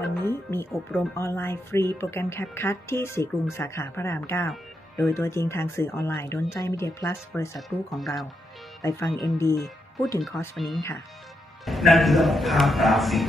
วันนี้มีอบรมออนไลน์ฟรีโปรแกรม CapCut ที่สีกรุงสาขาพระราม 9 โดยตัวจริงทางสื่อออนไลน์ดนใจ Media Plus บริษัทลูกของเรา ไปฟัง MD พูดถึงคอร์สวันนี้ค่ะ นั่นคือเรื่องของภาพกราฟิก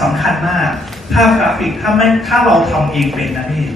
สำคัญมาก ภาพกราฟิกถ้าไม่ถ้าเราทำเองเป็นนะพี่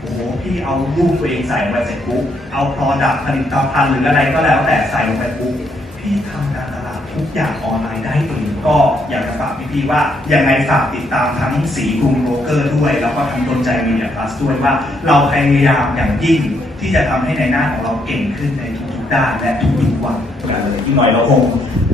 โอ้โหพี่เอารูปตัวเองใส่ลงไปเสร็จปุ๊บเอาพรอดักผลิตภัณฑ์หรืออะไรก็แล้วแต่ใส่ลงไปปุ๊บ พี่ทำการตลาดทุกอย่างออนไลน์ได้เองก็อยากจะฝากพี่ๆว่ายังไงฝากติดตามทั้งสีกรุงโบรเกอร์ด้วย แล้วก็ทั้งดนใจมีเดียพลัสด้วยว่า เราพยายามอย่างยิ่งที่จะทำให้ในหน้าของเราเก่งขึ้นในทุกๆด้านและทุกๆวันกันเลยที่หน่อยเราคง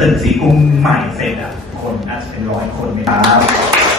ตึกสีกรุงใหม่เสร็จอะคนอาจจะเป็นร้อยคนไหมครับ